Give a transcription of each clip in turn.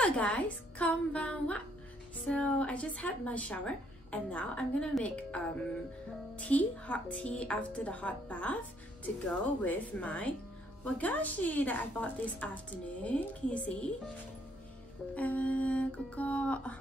Hello guys, konbanwa. So I just had my shower and now I'm gonna make um, tea, hot tea after the hot bath to go with my wagashi that I bought this afternoon. Can you see? Uh, ここ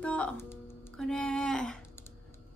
とこれ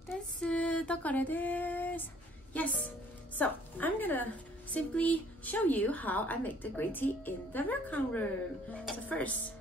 ですとこれです Yes, so I'm gonna simply show you how I make the green tea in the ryokan room. So first,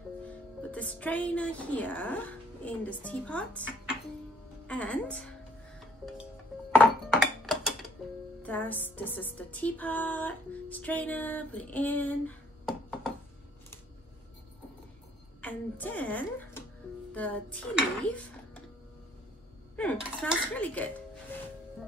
put the strainer here in this teapot and that's this is the teapot strainer put it in. And then the tea leaf. Hmm smells really good.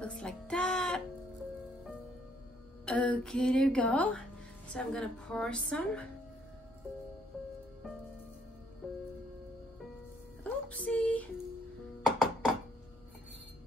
Looks like that okay there you go. So i'm gonna pour some. Oopsie.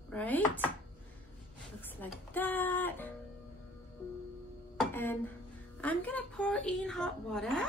Right? Looks like that. And i'm gonna pour in hot water.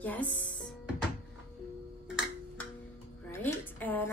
Yes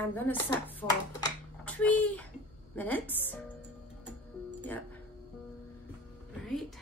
I'm gonna set for three minutes. Yep. Right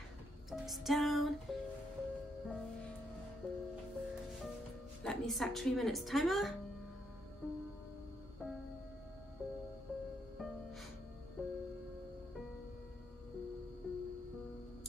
put this down. Let me set three minutes timer.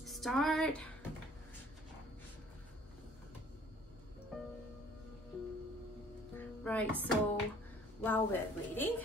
Start. Right, so while we're waiting,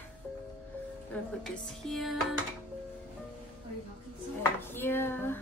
I'm gonna put this here and here.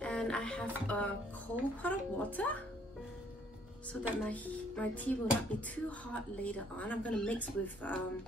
And I have a cold pot of water so that my my tea will not be too hot later on. I'm gonna mix with um,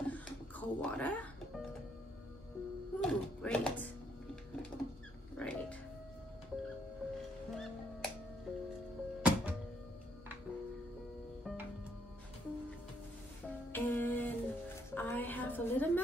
cold water. Ooh, great.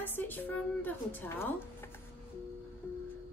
message from the hotel.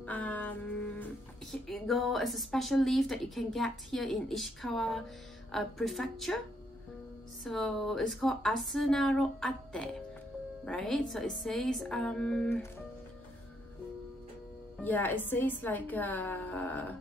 Um, here you go. It's a special leave that you can get here in Ishikawa uh, Prefecture. So it's called Asunaro Ate, right? So it says, um, yeah, it says like uh,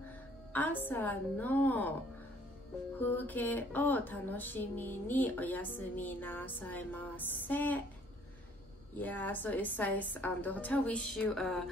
asa no 風景を楽しみにおやすみなさいませ。 Yeah, so it says um, the hotel wish you uh,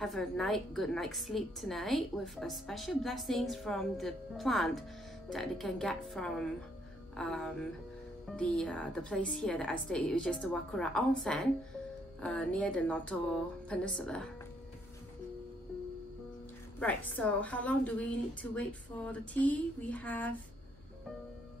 have a night, good night sleep tonight with a special blessings from the plant that they can get from um, the uh, the place here that I stay, which is the Wakura Onsen uh, near the Noto Peninsula. Right, so how long do we need to wait for the tea? We have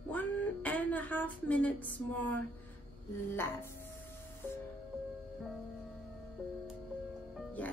one and a half minutes more left.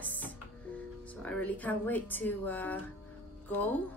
Yes, so I really can't wait to uh, go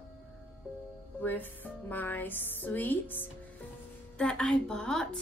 with my sweets that I bought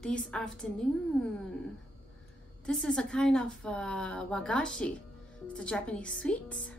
this afternoon. This is a kind of uh, wagashi, it's a Japanese sweets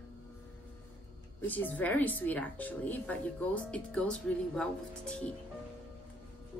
which is very sweet actually, but it goes it goes really well with the tea.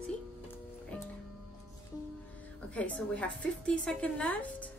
See? Right. Okay, so we have 50 seconds left.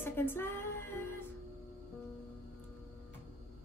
Seconds left.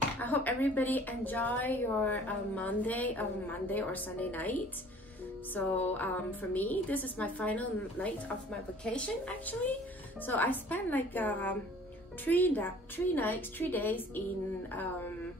I hope everybody enjoy your uh, Monday, uh, Monday or Sunday night. So um, for me, this is my final night of my vacation actually. So I spent like um, three three nights, three days in um,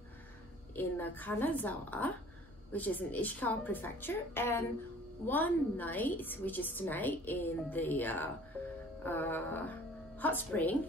in uh, Kanazawa, which is in Ishikawa Prefecture, and one night, which is tonight, in the uh, uh, hot spring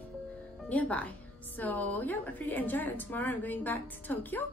nearby. So yeah, I really enjoy it. And tomorrow I'm going back to Tokyo,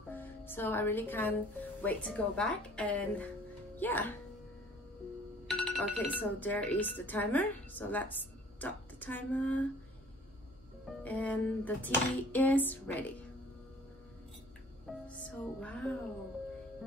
so I really can't wait to go back. And yeah. Okay, so there is the timer. So let's stop the timer. And the tea is ready. So wow.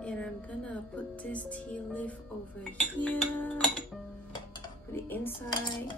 And I'm gonna put this tea leaf over here. Put it inside.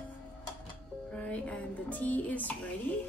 Right, and the tea is ready.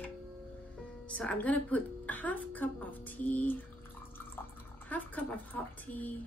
So I'm gonna put half cup of tea, half cup of hot tea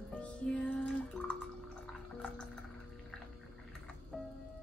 over here.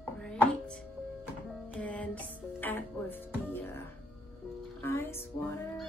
Right, and add with the uh, ice water.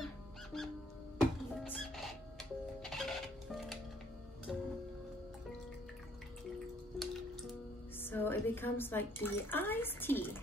So it becomes like the iced tea,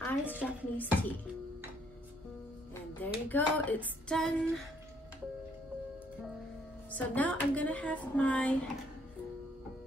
iced Japanese tea. And there you go, it's done. So now I'm gonna have my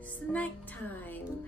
snack time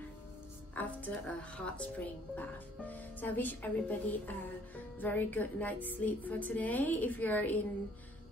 after a hot spring bath. So I wish everybody a very good night's sleep for today if you're in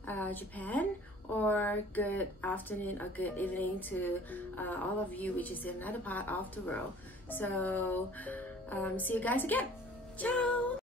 uh, Japan or good afternoon or good evening to uh, all of you which is another part of the world. So um, see you guys again. Ciao!